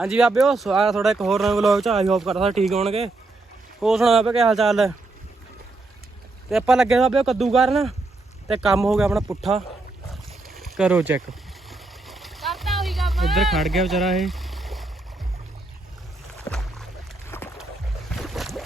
ਹਾਂਜੀ ਬਾਬਿਓ ਸਵਾਗਤ ਤੁਹਾਡਾ ਇੱਕ ਹੋਰ ਨਵੇਂ ਵਲੌਗ ਚ ਆਈ ਹੋਪ ਕਰਦਾ ਠੀਕ ਹੋਣਗੇ। ਹੋਰ ਸੁਣਾ ਬਾਬੇ ਕੀ ਹਾਲ ਚਾਲ ਹੈ? ਤੇ ਆਪਾਂ ਲੱਗੇ ਬਾਬਿਓ ਕੱਦੂ ਕਰਨ ਤੇ ਕੰਮ ਹੋ ਗਿਆ ਆਪਣਾ ਪੁੱਠਾ। ਕਰੋ ਚੈੱਕ ਕਰਤਾ ਉਹੀ ਕੰਮ। ਇੱਧਰ ਖੜ ਗਿਆ ਵਿਚਾਰਾ ਇਹ।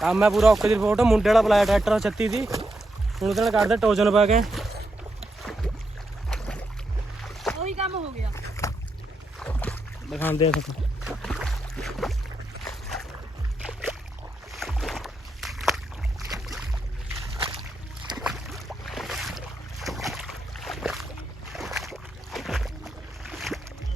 ਕੰਮ ਹੈ ਪੂਰਾ ਓਕੇ ਦੀ ਰਿਪੋਰਟ ਮੁੰਡੇ ਵਾਲਾ ਬੁਲਾਇਆ ਟਰੈਕਟਰ 36 ਦੀ। ਹੁਣ ਉਹਦੇ ਨਾਲ ਕੱਢਦੇ ਟੋਜਨ ਪਾ ਕੇ। ਉਹੀ ਕੰਮ ਹੋ ਗਿਆ। ਦਿਖਾਉਂਦੇ ਆ ਸਭ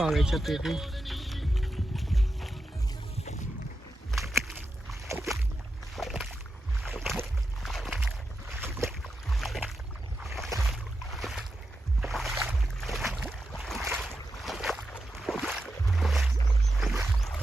ਉਹ ਆ ਗਏ ਛੱਤੇ ਤੇ।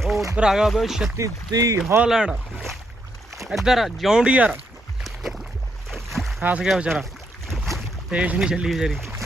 ਉਹ ਉਧਰ ਆ ਗਿਆ ਬਈ 36 ਦੀ ਹਾਲੈਂਡ। ਇੱਧਰ ਜੌਂਡੀਅਰ। ਫਸ ਗਿਆ ਵਿਚਾਰਾ। ਤੇਜ ਨਹੀਂ ਚੱਲੀ ਵਿਚਾਰੀ।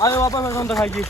ਆਇਓ ਆਪਾਂ ਫਿਰ ਤੁਹਾਨੂੰ ਦਿਖਾਈਏ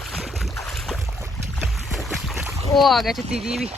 ਉਹ ਆ ਗਿਆ 36 ਦੀ ਵੀ।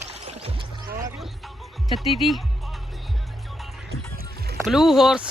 36 ਦੀ ਬਲੂ ਹਾਰਸ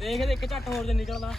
ਦੇਖ ਦੇ ਇੱਕ ਝੱਟ ਹੋਰ ਜੇ ਨਿਕਲਦਾ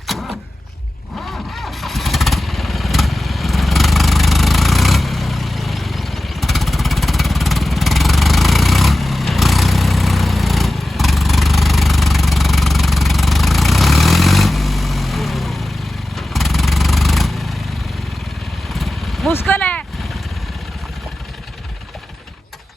ਮੁਸ਼ਕਲ ਹੈ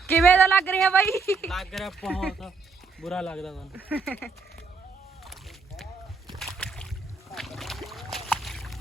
ਕਿਵੇਂ ਦਾ ਲੱਗ ਰਿਹਾ ਬਾਈ ਲੱਗ ਰਿਹਾ ਬਹੁਤ। ਬੁਰਾ ਲੱਗਦਾ ਮੈਨੂੰ।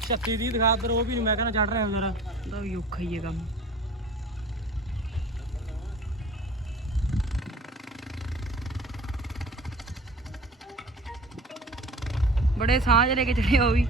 ਛੱਤੀ ਦੀ ਦਿਖਾ ਦਰ ਉਹ ਵੀ ਨੀ। ਮੈਂ ਕਹਿੰਦਾ ਚੜ ਰਿਹਾ ਜਰਾ ਦਾ ਵੀ ਔਖਾ ਹੀ ਹੈ ਕੰਮ। ਬੜੇ ਸਾਂਝ ਲੈ ਕੇ ਚੜੇ ਉਹ ਵੀ।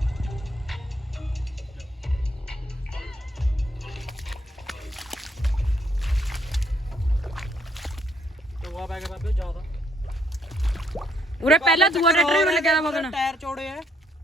ਦੂਆ ਟਰੈਕਟਰ ਵੀ ਲੱਗਿਆ ਦਾ ਮਗਨ। ਟਾਇਰ ਚੌੜੇ ਆ।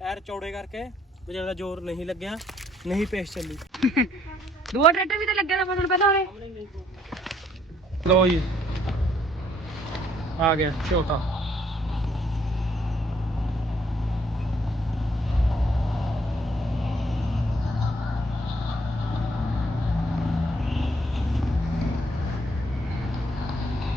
ਟਾਇਰ ਚੌੜੇ ਕਰਕੇ ਜ਼ਿਆਦਾ ਜ਼ੋਰ ਨਹੀਂ ਲੱਗਿਆ ਨਹੀਂ ਪੇਸ਼ ਚੱਲੀ। ਦੂਆ ਟਰੈਕਟਰ ਵੀ ਤਾਂ ਲੱਗਿਆ ਦਾ ਮਗਨ ਪਹਿਲਾਂ ਉਰੇ ਲੋ ਜੀ। ਆ ਗਿਆ ਛੋਟਾ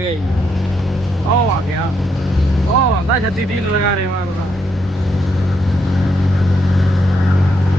ਆ ਗਈ ਉਹ ਆ ਗਿਆ। ਉਹ ਆਂਦਾ ਛੱਤੀ ਦੀ ਲਗਾ ਰਹੇ ਮਾਰਦਾ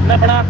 ਲੈ ਬਣਾ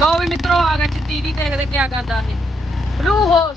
ਲਓ ਵੀ ਮਿੱਤਰੋ, ਆ ਗਿਆ ਚਿੱਟੀ ਦੀ ਦੇਖਦੇ ਕਿਆ ਕਰਦਾ ਇਹ। ਬਲੂ ਹਾਰਸ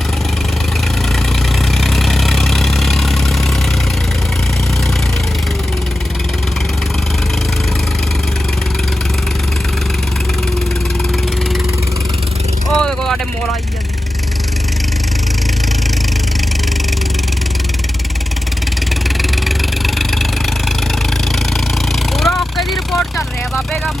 ਦੀ ਰਿਹਾ ਬਾਬੇ ਕੰਮ।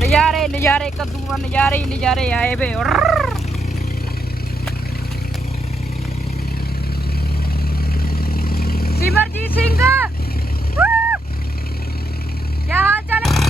ਨਜ਼ਾਰੇ ਨਜ਼ਾਰੇ ਕੱਦੂਆਂ ਨਜ਼ਾਰੇ ਨਜ਼ਾਰੇ ਆਏ ਵੇ। ਸਿਮਰਜੀਤ ਸਿੰਘ ਵੂ! ਕੀ ਹਾਲ ਚਾਲ ਹੈ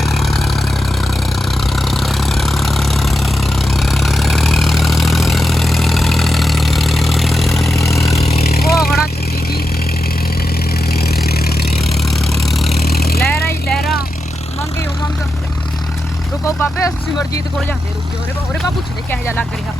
ਉਹ ਬੜਾ ਚੁੱਕੀ ਜੀ ਲਹਿਰਾ ਹੀ ਲਹਿਰਾ ਮੰਗੇ ਉਮੰਗ ਰੁਕੋ ਬਾਬੇ ਸਿਮਰਜੀਤ ਕੋਲ ਜਾਂਦੇ ਰੁਕੇ ਉਹਦੇ ਉਹਦੇ ਪਾ ਪੁੱਛਦੇ ਕਿਹੋ ਜਿਹਾ ਲੱਗ ਰਿਹਾ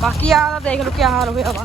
ਬਾਕੀ ਆ ਤਾਂ ਦੇਖ ਲਓ ਕੀ ਹਾਲ ਹੋਇਆ ਵਾ।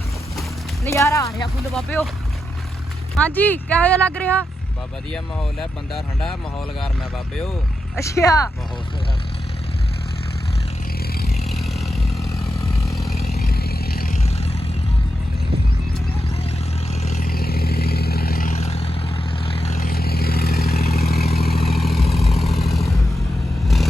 ਨਜ਼ਾਰਾ ਆ ਰਿਹਾ ਫੁੱਲ ਬਾਬੇ ਉਹ ਹਾਂਜੀ ਕਿਹੋ ਜਿਹਾ ਲੱਗ ਰਿਹਾ? ਬਾ ਵਧੀਆ ਮਾਹੌਲ ਹੈ ਬੰਦਾ ਠੰਡਾ ਮਾਹੌਲ ਗਰਮ ਹੈ ਬਾਬਿਓ। ਅੱਛਾ। ਮਾਹੌਲ ਗਰਮ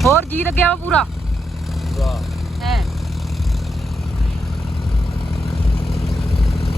ਹੋਰ ਜੀ ਲੱਗਿਆ ਵਾ ਪੂਰਾ ਵਾਹ ਹੈ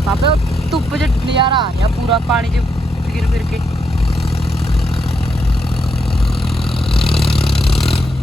ਬਾਬੇ ਉਹ ਧੁੱਪ 'ਚ ਨਜ਼ਾਰਾ ਆ ਰਿਹਾ ਪੂਰਾ ਪਾਣੀ 'ਚ ਫਿਰ ਫਿਰ ਕੇ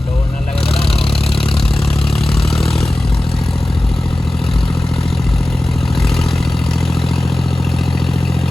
ਡੋਰ ਨਾਲ ਲੱਗੇ ਖੜਾ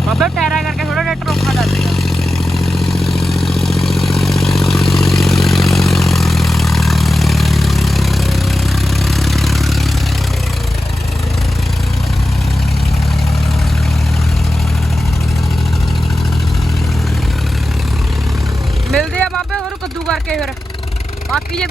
ਬਾਬੇ ਟਾਇਰਾਂ ਕਰਕੇ ਥੋੜਾ ਟਰੈਕਟਰ ਔਖਾ ਲੱਗ ਰਿਹਾ ਮਿਲਦੇ ਆ ਬਾਬੇ ਹੋਰ ਕੱਦੂ ਕਰਕੇ ਫਿਰ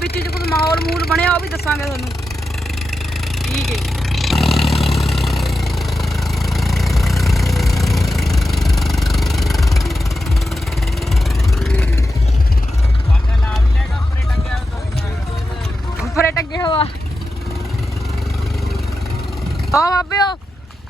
ਜੇ ਵਿੱਚ ਚ ਕੁਝ ਮਾਹੌਲ ਮੂਲ ਬਣਿਆ ਉਹ ਵੀ ਦੱਸਾਂਗੇ ਤੁਹਾਨੂੰ। ਠੀਕ ਹੈ ਜੀ। ਉੱਪਰੇ ਟੰਗੇ ਹੋਆ ਆ ਬਾਬਿਓ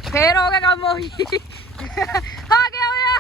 ਫੇਰ ਹੋ ਗਿਆ ਕੰਮ ਉਹੀ। ਆ ਗਿਆ ਹੋਇਆ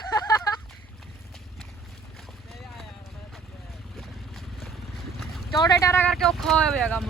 ਚੌੜੇ ਟਾਇਰਾਂ ਕਰਕੇ ਔਖਾ ਹੋਇਆ ਪਿਆ ਕੰਮ?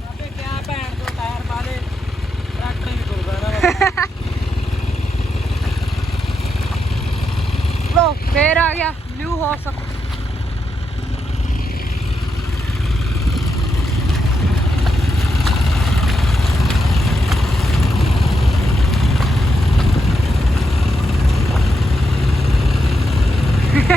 ਬਾਬੇ ਕਿਆ ਭੈਣ ਤੋਂ ਟਾਇਰ ਪਾ ਦੇ ਟਰੈਕਟਰ ਤੁਰਦਾ ਨਾ ਲੋ ਫੇਰ ਆ ਗਿਆ ਬਲੂ ਹਾਰਸ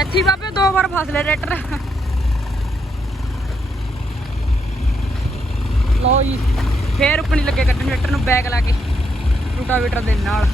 ਇੱਥੇ ਹੀ ਬਾਬੇ ਦੋ ਵਾਰ ਫਸ ਲਿਆ ਟਰੈਕਟਰ। ਲਓ ਜੀ, ਫੇਰ ਉੱਕਣੀ ਲੱਗੇ ਕੱਢਣ, ਟਰੈਕਟਰ ਨੂੰ ਬੈਗ ਲਾ ਕੇ ਰੂਟਾਵੇਟਰ ਦੇ ਨਾਲ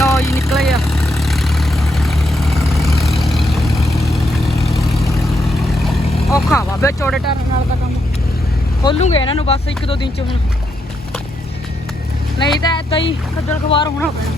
ਲਓ ਜੀ ਨਿਕਲ ਗਿਆ ਔਖਾ ਚੌੜੇ ਟਾਇਰਾਂ ਨਾਲ ਦਾ ਕੰਮ। ਖੋਲੂਗੇ ਇਹਨਾਂ ਨੂੰ ਬਸ ਇੱਕ ਦੋ ਦਿਨ ਚ ਹੁਣ। ਨਹੀਂ ਤਾਂ ਏਦਾਂ ਹੀ ਖੱਜਲ ਖਵਾਰ ਹੋਣਾ ਪੈਣਾ।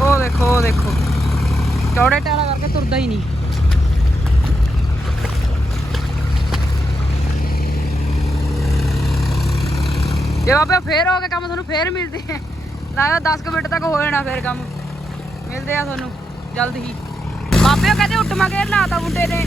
ਉਹ ਦੇਖੋ ਉਹ ਦੇਖੋ। ਚੌੜੇ ਟਾਇਰਾਂ ਕਰਕੇ ਤੁਰਦਾ ਹੀ ਨਹੀਂ। ਜੇ ਬਾਬੇ ਫੇਰ ਹੋ ਗਿਆ ਕੰਮ, ਤੁਹਾਨੂੰ ਫੇਰ ਮਿਲਦੇ ਆ। ਲਾਇਆ 10 ਕੁ ਮਿੰਟ ਤੱਕ ਹੋ ਜਾਣਾ ਫੇਰ ਕੰਮ। ਮਿਲਦੇ ਆ ਤੁਹਾਨੂੰ, ਜਲਦ ਹੀ। ਬਾਬੇ ਉਹ ਕਹਿੰਦੇ ਉੱਟਮਾ ਘੇਰ ਲਾਤਾ ਮੁੰਡੇ ਨੇ।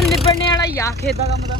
ਨਿਬੜਨੇ ਵਾਲਾ ਹੀ ਆ, ਖੇਤ ਦਾ ਕੰਮ ਦਾ।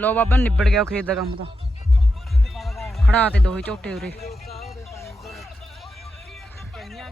ਲੋ ਬਾਬਾ, ਨਿਬੜ ਗਿਆ ਉਹ ਖੇਤ ਦਾ ਕੰਮ ਤਾਂ। ਖੜਾ ਤੇ ਦੋਹੇ ਝੋਟੇ ਉਰੇ। ਨਹੀਂ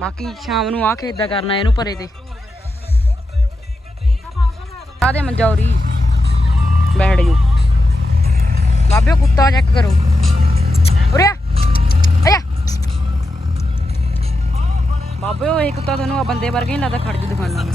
ਬਾਕੀ ਸ਼ਾਮ ਨੂੰ ਆ ਕੇ ਇਦਾਂ ਕਰਨਾ ਇਹਨੂੰ ਭਰੇ ਤੇ। ਆ ਦੇ ਮੰਜੌਰੀ। ਬੈਠ ਜੂ ਬਾਬੇ ਉਹ ਕੁੱਤਾ ਚੈੱਕ ਕਰੋ। ਉਰੇ ਆਇਆ ਬਾਬੇ ਉਹ ਇਹ ਕੁੱਤਾ ਤੁਹਾਨੂੰ ਆ ਬੰਦੇ ਵਰਗੇ ਹੀ ਲੱਗਦਾ ਖੜ ਜੂ ਦੁਕਾਨਾਂ ਨੂੰ।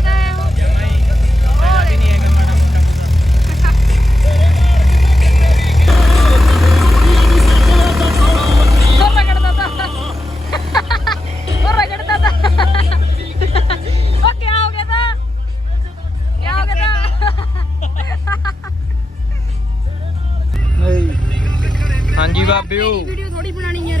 ਬਾਬਿਓ। ਵੀਡੀਓ ਥੋੜੀ ਬਣਾਣੀ ਯਾਰ।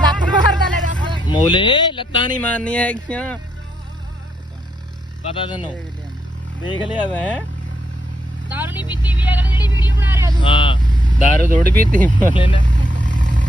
ਲੱਤ ਮਾਰਦਾ ਲੈ ਦੱਸ। ਮੋਲੇ ਲੱਤਾਂ ਨਹੀਂ ਮਾਰਨੀਆਂ ਹੈਗੀਆਂ। ਪਤਾ ਤੈਨੂੰ? ਦੇਖ ਲਿਆ। ਮੈਂ। ਦਾਰੂ ਨਹੀਂ ਪੀਤੀ ਵੀ ਹੈ ਜਿਹੜੀ ਵੀਡੀਓ ਬਣਾ ਰਿਹਾ ਤੂੰ। ਹਾਂ ਦਾਰੂ ਥੋੜੀ ਪੀਤੀ ਮੋਲੇ ਨੇ।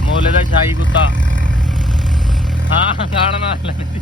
ਮੋਲੇ ਦਾ ਸ਼ਾਹੀ ਕੁੱਤਾ। ਹਾਂ ਗਾਲ ਮਾਰ ਲੈਂਦੀ।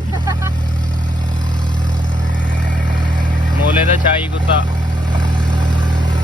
ਮੋਲੇ ਦਾ ਸ਼ਾਹੀ ਕੁੱਤਾ।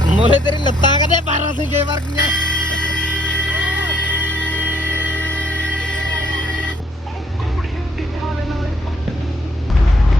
ਮੋਲੇ ਤੇਰੀ ਲੱਤਾਂ ਕਦੇ 12 ਸਿੰਘੇ ਵਰਗੀਆਂ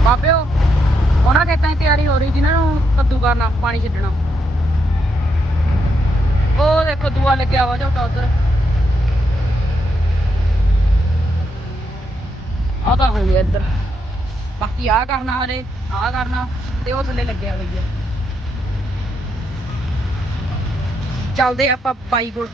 ਬਾਬਿਓ, ਉਹਨਾਂ ਖੇਤਾਂ ਦੀ ਤਿਆਰੀ ਹੋ ਰਹੀ ਜਿਨ੍ਹਾਂ ਨੂੰ ਕੱਦੂ ਕਰਨਾ, ਪਾਣੀ ਛੱਡਣਾ। ਉਹ ਦੇਖੋ, ਦੂਆ ਲੱਗਿਆ ਵਾ ਝੋਟਾ ਉਧਰ। ਆ ਤਾਂ ਹੋ ਗਿਆ ਇੱਧਰ। ਬਾਕੀ ਆ ਕਰਨਾ ਹਲੇ ਆ ਕਰਨਾ, ਤੇ ਉਹ ਥੱਲੇ ਲੱਗਿਆ ਹੋਈ ਆ ਚੱਲਦੇ ਆਪਾਂ ਬਾਈ ਕੋਲ,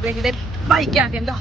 ਵੇਖਦੇ ਬਾਈ ਕਿਆ ਕਹਿੰਦਾ।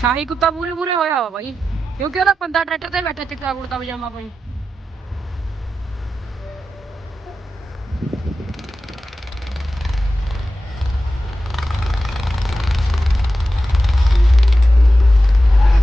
ਸ਼ਾਹੀ ਕੁੱਤਾ ਪੂਰੇ ਪੂਰੇ ਹੋਇਆ ਵਾ ਬਾਈ, ਕਿਉਂਕਿ ਉਹਦਾ ਬੰਦਾ ਟਰੈਕਟਰ ਤੇ ਬੈਠਾ ਚਿੱਟਾ ਕੁੜਤਾ ਪਜਾਮਾ ਪਾਈ।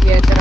ਕੀ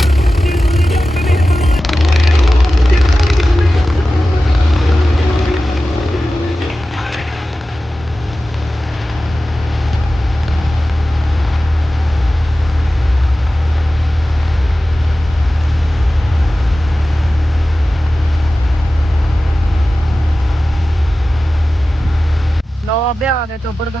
ਲੋ ਅਬੇ ਆ ਗਏ ਚੋਪੜ ਦਾ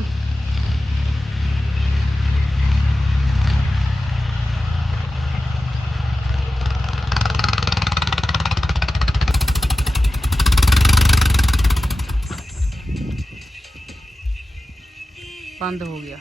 ਬੰਦ ਹੋ ਗਿਆ।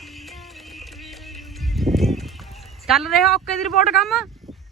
ਚੱਲ ਰਿਹਾ ਓਕੇ ਦੀ ਰਿਪੋਰਟ ਕੰਮ?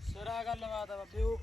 ਸਰਾ ਗੱਲਬਾਤ ਆ ਬਾਬਿਓ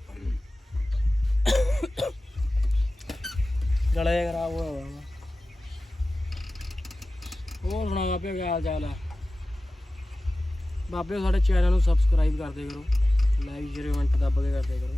ਗਲਾ ਜਿਹਾ ਖਰਾਬ ਹੋਇਆ ਹੋਰ ਸੁਣਾ ਬਾਬਿਓ ਕੀ ਹਾਲ ਚਾਲ ਆ। ਬਾਬਿਓ ਸਾਡੇ ਚੈਨਲ ਨੂੰ ਸਬਸਕ੍ਰਾਈਬ ਕਰਦੇ ਕਰੋ। ਲਾਈਕ ਸ਼ੇਅਰ ਕਮੈਂਟ ਦੱਬ ਕੇ ਕਰਦੇ ਕਰੋ।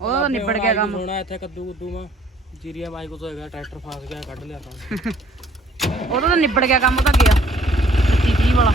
ਉਹਦਾ ਤਾਂ ਨਿਬੜ ਗਿਆ ਕੰਮ। ਹੋਣਾ ਇੱਥੇ ਕੱਦੂ ਕੁੱਦੂ ਮਾ ਜੀਰੀਆ ਮਾਈਕ ਤੋਂ ਹੈਗਾ ਟਰੈਕਟਰ ਫਸ ਗਿਆ ਕੱਢ ਲਿਆ ਤਾਂ ਉਹਦਾ ਤਾਂ ਨਿਬੜ ਗਿਆ ਕੰਮ ਤਾਂ ਗਿਆ 30 ਵਾਲਾ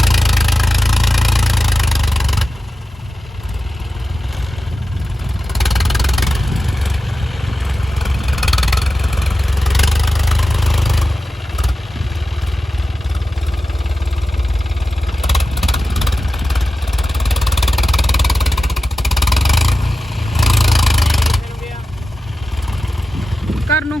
ਘਰ ਨੂੰ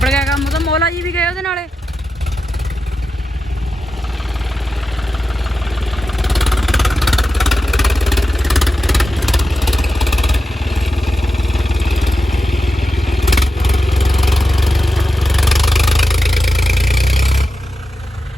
ਨਿਬੜ ਗਿਆ ਕੰਮ ਉਹ ਤਾਂ ਮੋਲਾ ਜੀ ਵੀ ਗਏ ਉਹਦੇ ਨਾਲੇ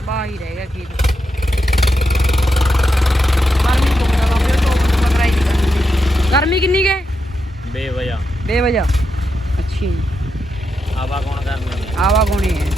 ਬਾਹਰ ਹੀ ਰਹਿ ਗਿਆ ਖੇਤ ਗਰਮੀ ਬਹੁਤ ਆ ਬਾਬੇ ਤੋਂ ਟਰਾਈ ਨਹੀਂ ਕਰਨੀ ਗਰਮੀ ਕਿੰਨੀ ਗਏ ਬੇਵਜਾ ਬੇਵਜਾ ਅੱਛੀ ਆਵਾ ਕੌਣ ਕਰਨੀ ਆਵਾ ਗੋਣੇ ਹੈ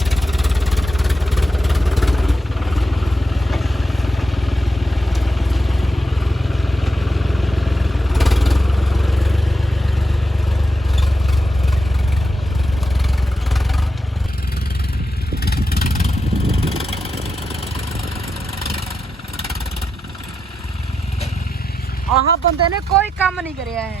ਆਹ ਬੰਦੇ ਨੇ ਕੋਈ ਕੰਮ ਨਹੀਂ ਕਰਿਆ ਹੈ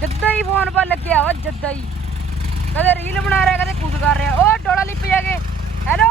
ਜਿੱਦਾਂ ਹੀ ਫੋਨ 'ਪਰ ਲੱਗਿਆ ਵਾ ਜਿੱਦਾਂ ਹੀ। ਕਦੇ ਰੀਲ ਬਣਾ ਰਿਹਾ ਕਦੇ ਕੁਝ ਕਰ ਰਿਹਾ। ਉਹ ਡੋਲਾ ਲਿਪ ਜਾਗੇ ਹੈਲੋ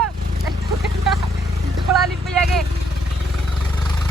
ਡੋਲਾ ਲਿਪ ਜਾਗੇ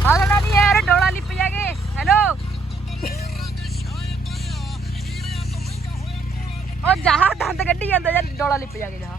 ਹਾਲਣਾ ਨਹੀਂ ਯਾਰ ਡੋਲਾ ਲਿਪ ਜਾਗੇ ਹੈਲੋ ਉਹ ਜਹਾ ਦੰਦ ਕੱਢੀ ਜਾਂਦਾ ਯਾਰ ਡੋਲਾ ਲਿਪ ਜਾਗੇ ਜਹਾ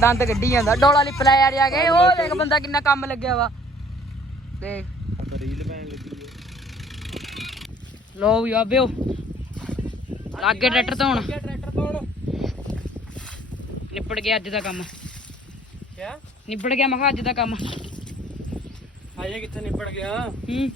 ਦੰਦ ਕੱਢੀ ਜਾਂਦਾ। ਡੋਲਾ ਲਿਪ ਲੈ ਯਾਰ ਜਾ ਕੇ ਉਹ ਦੇਖ ਬੰਦਾ ਕਿੰਨਾ ਕੰਮ ਲੱਗਿਆ ਵਾ। ਦੇਖ ਰੀਲ ਪੈਣ ਲੱਗੀ ਲੋ ਵੀ ਆਬਿਓ ਲਾਗੇ ਟਰੈਕਟਰ ਟਰੈਕਟਰ ਤੋੜ ਨਿਪੜ ਗਿਆ ਅੱਜ ਦਾ ਕੰਮ। ਕਿਆ? ਨਿਬੜ ਗਿਆ ਮੈਂ ਕਿਹਾ ਅੱਜ ਦਾ ਕੰਮ। ਅਜੇ ਕਿੱਥੇ ਨਿਬੜ ਗਿਆ? ਹੂੰ।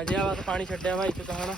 ਅਜੇ ਆ ਬਸ ਪਾਣੀ ਛੱਡਿਆ ਵਾ ਇੱਕ ਕਹਾਣਾ।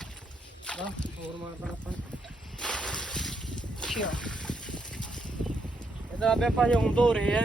ਹੋਰ ਮਾਰ ਪਣਾ ਆਪਾਂ। ਅੱਛਾ। ਭਾਜੇ ਹੁਣ ਧੋ ਰਹੇ ਆ।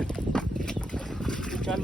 ਚੱਲ।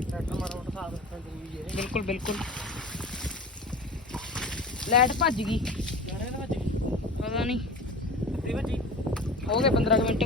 ਟਰੈਕਟਰ ਮਾਰਾ ਜ਼ਰੂਰੀ ਹੈ। ਬਿਲਕੁਲ ਬਿਲਕੁਲ। ਲਾਈਟ ਭੱਜ ਗਈ। ਪਤਾ ਨਹੀਂ। ਤੇ ਵੱਜੀ ਹੋ ਗਏ 15 ਕੁ ਮਿੰਟ।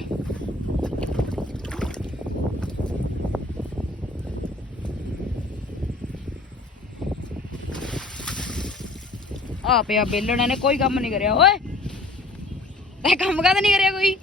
ਆ ਪਿਆ ਬੇਲਣ ਨੇ ਕੋਈ ਕੰਮ ਨਹੀਂ ਕਰਿਆ। ਓਏ! ਇਹ ਕੰਮ ਕਾਹਦਾ ਨਹੀਂ ਕਰਿਆ ਕੋਈ?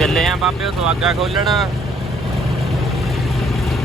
ਚੱਲੇ ਆ ਬਾਬੇ ਸਵਾਗਾ ਖੋਲਣ।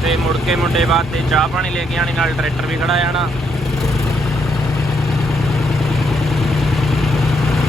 ਤੇ ਮੁੜ ਕੇ ਮੁੰਡੇ ਬਾਅਦ ਤੇ ਚਾਹ ਪਾਣੀ ਲੈ ਕੇ ਆਣੀ ਨਾਲ ਟਰੈਕਟਰ ਵੀ ਖੜਾ ਜਾਣਾ।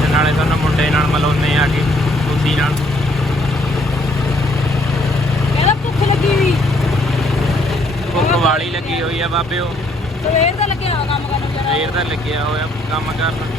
ਤੇ ਨਾਲੇ ਤੁਹਾਨੂੰ ਮੁੰਡੇ ਨਾਲ ਮਲਾਉਨੇ ਆ ਕੇ ਤੁਸੀਂ ਨਾਲ। ਕਹਿੰਦਾ ਭੁੱਖ ਲੱਗੀ ਵੀ ਭੁੱਖ ਵਾਲੀ ਲੱਗੀ ਹੋਈ ਆ ਬਾਬੇ ਉਹ। ਸਵੇਰ ਦਾ ਲੱਗਿਆ ਹੋਇਆ ਕੰਮ ਕਰਨ ਫੇਰ ਦਾ ਲੱਗਿਆ ਹੋਇਆ ਕੰਮ ਕਰਨ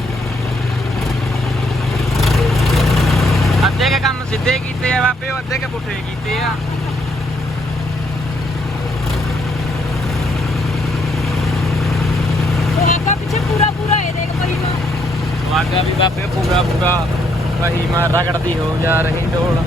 ਅੱਧੇ ਕੇ ਕੰਮ ਸਿੱਧੇ ਕੀਤੇ ਆ ਬਾਬੇ ਉਹ ਅੱਧੇ ਕੇ ਪੁੱਠੇ ਕੀਤੇ ਆ। ਉਹ ਆਕਾ ਪਿੱਛੇ ਪੂਰਾ ਪੂਰਾ ਇਹ ਦੇਖ ਪਈ ਨਾ ਵਾਗਾ ਵੀ ਬਾਬੇ ਪੂਰਾ ਪੂਰਾ ਵਹੀ ਮਾਰ ਰਗੜਦੀ ਹੋ ਜਾ ਰਹੀ ਢੋਲ।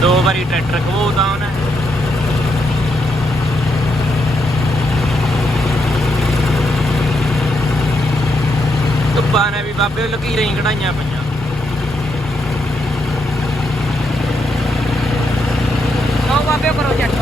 ਦੋ ਵਾਰੀ ਟਰੈਕਟਰ ਖੋਦਾ ਉਹਨੇ ਧੁੱਪਾਂ ਨੇ ਵੀ ਬਾਬੇ ਲਕੀਰਾਂ ਹੀ ਕਢਾਈਆਂ ਪਈਆਂ? ਲਓ ਬਾਬੇ ਕਰੋ। ਚੈੱਕ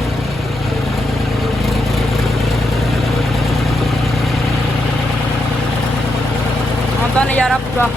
ਆਉਂਦਾ ਨਜ਼ਾਰਾ ਪੂਰਾ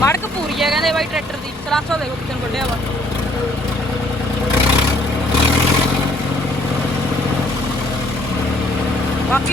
ਮੜਕ ਪੂਰੀ ਹੈ ਕਹਿੰਦੇ ਬਾਈ ਟਰੈਕਟਰ ਦੀ ਸਲਾਸਾ ਦੇਖੋ ਕਿੱਥੇ ਨੂੰ ਕੱਢਿਆ ਵਾ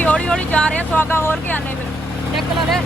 ਬਾਕੀ ਹੌਲੀ ਹੌਲੀ ਜਾ ਰਹੇ ਆ ਸਵਾਗਾ ਹੋਰ ਕੇ ਆਨੇ ਫਿਰ। ਚੈੱਕ ਲਾ ਲੈ।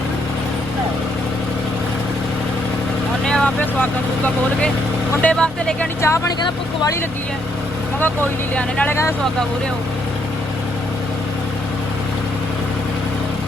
ਉਹਨੇ ਆਪੇ ਸਵਾਗਤ ਸੁੱਕਾ ਖੋਲ ਕੇ ਮੁੰਡੇ ਵਾਸਤੇ ਲੈ ਕੇ ਆਣੀ ਚਾਹ ਪਾਣੀ ਕਹਿੰਦਾ ਭੁੱਖ ਵਾਲੀ ਲੱਗੀ ਐ। ਮੈਂ ਕਿਹਾ ਕੋਈ ਨਹੀਂ ਲਿਆਣੇ ਨਾਲੇ ਕਹਿੰਦਾ ਸਵਾਗਾ ਹੋ ਰਿਹਾ ਉਹ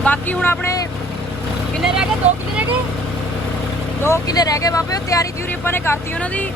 ਬਾਕੀ ਹੁਣ ਆਪਣੇ ਕਿੰਨੇ ਰਹਿ ਗਏ? 2 ਕਿੱਲੇ ਰਹਿ ਗਏ? 2 ਕਿੱਲੇ ਰਹਿ ਗਏ ਬਾਬੇ, ਉਹ ਤਿਆਰੀ ਤਿਉਰੀ ਆਪਾਂ ਨੇ ਕਰਤੀ ਉਹਨਾਂ ਦੀ।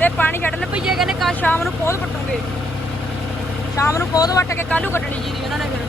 ਤੇ ਪਾਣੀ ਛੱਡਣ ਪਈਏ ਕਹਿੰਦੇ ਕਾ ਸ਼ਾਮ ਨੂੰ ਪੌਦ ਪੱਟੂਗੇ। ਸ਼ਾਮ ਨੂੰ ਪੌਦ ਵੱਟ ਕੇ ਕੱਲੂ ਕੱਟਣੀ ਜੀਰੀ ਉਹਨਾਂ ਨੇ ਫਿਰ।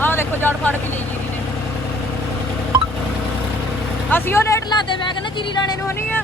ਆਹ ਦੇਖੋ ਜੜ ਫੜ ਕੇ ਲਈ ਜੀਰੀ ਨੇ। ਅਸੀਂ ਉਹ ਰੇਟ ਲਾਦੇ ਮੈਂ ਕਹਿੰਦਾ ਜੀਰੀ ਲਾਣੇ ਨੂੰ ਨਹੀਂ ਆ।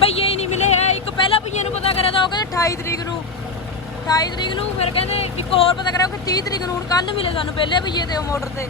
ਭਈਏ ਹੀ ਨਹੀਂ ਮਿਲੇ ਹੈ ਇੱਕ ਪਹਿਲਾ ਭਈਏ ਨੂੰ ਪਤਾ ਕਰਿਆ ਤਾਂ ਉਹ ਕਹਿੰਦੇ 28 ਤਰੀਕ ਨੂੰ। 28 ਤਰੀਕ ਨੂੰ ਫਿਰ ਕਹਿੰਦੇ ਇੱਕ ਹੋਰ ਪਤਾ ਕਰਿਆ ਕਿ 30 ਤਰੀਕ ਨੂੰ, ਹੁਣ ਕੱਲ ਮਿਲੇ ਸਾਨੂੰ ਪਹਿਲੇ ਭਈਏ ਤੇ ਉਹ ਮੋਟਰ ਤੇ।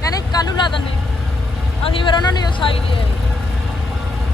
ਕਹਿੰਦੇ ਕੱਲ ਨੂੰ ਲਾ ਦਿੰਦੇ ਅਸੀਂ ਫਿਰ ਉਹਨਾਂ ਨੂੰ ਸਾਈ ਨਹੀਂ ਆਏ।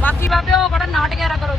ਬਾਕੀ ਬਾਬੇ ਉਹ ਕਿਹੜਾ ਨਾਟਕ ਕਰਾ ਕਰੋ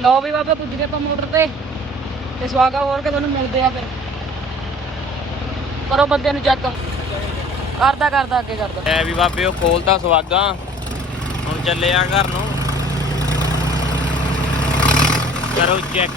ਲਓ ਵੀ ਬਾਬੇ ਪੁੱਜ ਗਏ ਆਪਾਂ ਮੋਟਰ ਤੇ। ਤੇ ਸਵਾਗਾ ਹੋਰ ਕੇ ਤੁਹਾਨੂੰ ਮਿਲਦੇ ਆ ਫਿਰ। ਕਰੋ ਬੰਦੇ ਨੂੰ ਚੈੱਕ ਕਰਦਾ ਕਰਦਾ, ਅੱਗੇ ਕਰਦਾ। ਐ ਵੀ ਬਾਬੇ, ਉਹ ਖੋਲਦਾ ਸਵਾਗਾ। ਹੁਣ ਚੱਲੇ ਆ ਘਰ ਨੂੰ। ਕਰੋ ਚੈੱਕ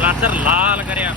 ਕਲਚਰ ਲਾਲ ਕਰਿਆ।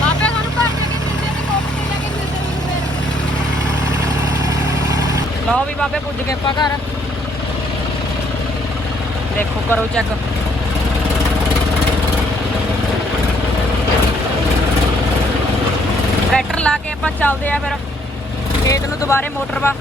ਬਾਬੇ ਤੁਹਾਨੂੰ ਘਰ ਜਾ ਕੇ ਮਿਲਦੇ ਨੇ ਕੋਟ ਤੇ ਜਾ ਕੇ ਮਿਲਦੇ ਨੇ ਫਿਰ ਲਓ ਵੀ ਬਾਬੇ ਪੁੱਜ ਗਏ ਆਪਾਂ ਘਰ। ਦੇਖੋ ਕਰੋ ਚੈੱਕ ਟਰੈਕਟਰ ਲਾ ਕੇ ਆਪਾਂ ਚੱਲਦੇ ਆ ਫਿਰ। ਖੇਤ ਨੂੰ ਦੁਬਾਰੇ ਮੋਟਰ ਵਾ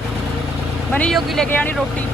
ਮਨੀ ਜੋਗੀ ਲੈ ਕੇ ਜਾਣੀ ਰੋਟੀ।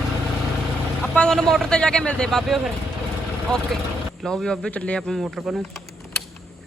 ਆਪਾਂ ਤੁਹਾਨੂੰ ਮੋਟਰ ਤੇ ਜਾ ਕੇ ਮਿਲਦੇ ਬਾਬਿਓ ਫਿਰ। ਓਕੇ ਲਓ ਵੀ ਬਾਬੇ ਚੱਲੇ ਆਪਾਂ ਮੋਟਰ ਪਰ ਨੂੰ।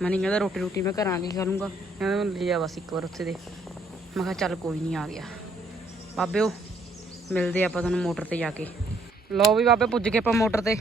ਮਨੀ ਕਹਿੰਦਾ ਰੋਟੀ ਰੋਟੀ ਮੈਂ ਘਰਾਂ ਆ ਕੇ ਖਾ ਲੂੰਗਾ। ਕਹਿੰਦਾ ਮੈਂ ਲਿਆ ਬਸ ਇੱਕ ਵਾਰ ਉੱਥੇ ਦੇ। ਮੈਂ ਕਿਹਾ ਚੱਲ ਕੋਈ ਨਹੀਂ ਆ ਗਿਆ। ਬਾਬਿਓ। ਮਿਲਦੇ ਆਪਾਂ ਤੁਹਾਨੂੰ ਮੋਟਰ ਤੇ ਜਾ ਕੇ। ਲਓ ਵੀ ਬਾਬੇ ਪੁੱਜ ਗਏ ਆਪਾਂ ਮੋਟਰ ਤੇ।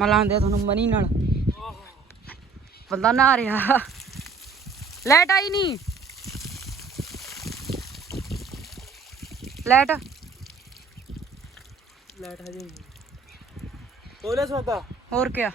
ਮਲਾਉਂਦੇ ਆ ਤੁਹਾਨੂੰ ਮਨੀ ਨਾਲ। ਬੰਦਾ ਨਹਾ ਰਿਹਾ। ਲਾਈਟ ਆਈ ਨਹੀਂ। ਲਾਈਟ। ਲਾਈਟ ਹਜੇ ਨਹੀਂ। ਤੋਲੇ ਸਵਾਗਾ ਹੋਰ ਕਿਆ?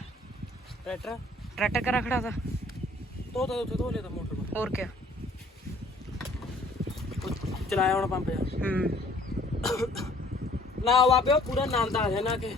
ਟਰੈਕਟਰ। ਟਰੈਕਟਰ ਕਰਾ ਖੜਾ ਤਾ? ਤੋ ਤਾਂ ਉੱਥੇ ਤੋਲੇ ਤਾਂ ਮੋਟਰ। ਹੋਰ ਕਿਆ? ਚਲਾਇਆ ਹੁਣ ਪੰਪ ਆ ਹੂੰ। ਨਾ ਬਾਬੇ ਉਹ ਪੂਰਾ ਆਨੰਦ ਆ ਜਾਣਾ ਕਿ।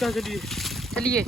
ਚੱਲ ਚਲੀਏ। ਚਲਿਏ।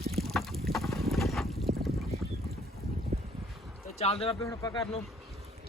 ਤੇ ਚੱਲਦੇ ਬਾਬੇ ਹੁਣ ਆਪਾਂ ਘਰ ਨੂੰ।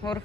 ਹੋਰ?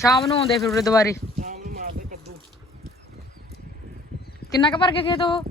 ਸ਼ਾਮ ਨੂੰ ਆਉਂਦੇ ਫਿਰ ਉਰੇ ਦੁਬਾਰੇ। ਸ਼ਾਮ ਨੂੰ ਮਾਰਦੇ ਕੱਦੂ। ਕਿੰਨਾ ਕੁ ਭਰ ਕੇ ਖੇਤ ਉਹ?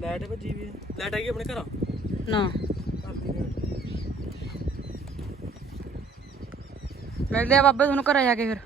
ਲਾਈਟ ਭੱਜੀ ਵੀ ਹੈ। ਲਾਈਟ ਹੈਗੀ ਆਪਣੇ ਘਰ? ਨਾ ਘਰ ਦੀ ਲਾਈਟ ਮਿਲਦੇ ਆ ਬਾਬੇ ਤੁਹਾਨੂੰ ਘਰੇ ਜਾ ਕੇ ਫਿਰ।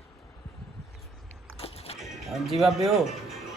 ਹਾਂਜੀ ਬਾਬਿਓ,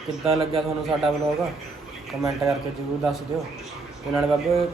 ਕਿੱਦਾਂ ਲੱਗਿਆ ਤੁਹਾਨੂੰ ਸਾਡਾ ਵਲੌਗ ਕਮੈਂਟ ਕਰਕੇ ਜ਼ਰੂਰ ਦੱਸ ਦਿਓ। ਤੇ ਨਾਲੇ ਬਾਬਿਓ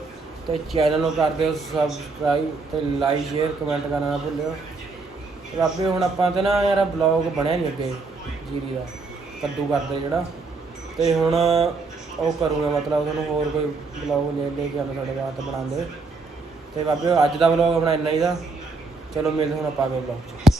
ਤੇ ਚੈਨਲ ਨੂੰ ਕਰ ਦਿਓ ਸਬਸਕ੍ਰਾਈਬ ਤੇ ਲਾਈਕ ਸ਼ੇਅਰ ਕਮੈਂਟ ਕਰਨਾ ਨਾ ਭੁੱਲਿਓ। ਤੇ ਬਾਬਿਓ ਹੁਣ ਆਪਾਂ ਤੇ ਨਾ ਯਾਰ ਵਲੌਗ ਬਣਿਆ ਨਹੀਂ ਅੱਗੇ, ਜੀਰੀ ਦਾ, ਕੱਦੂ ਕਰਦੇ ਜਿਹੜਾ। ਤੇ ਹੁਣ ਉਹ ਕਰੂਗਾ, ਮਤਲਬ ਤੁਹਾਨੂੰ ਹੋਰ ਕੋਈ ਵਲੌਗ ਲੈ ਲੈ ਕੇ ਆਉਂਦਾ ਤੁਹਾਡੇ ਵਾਸਤੇ ਬਣਾਉਂਦੇ। ਤੇ ਬਾਬਿਓ, ਅੱਜ ਦਾ ਵਲੌਗ ਆਪਣਾ ਇੰਨਾ ਹੀ ਦਾ। ਚਲੋ ਮਿਲਦੇ ਹੁਣ ਆਪਾਂ ਅਗਲੇ ਵਲੌਗ 'ਚ।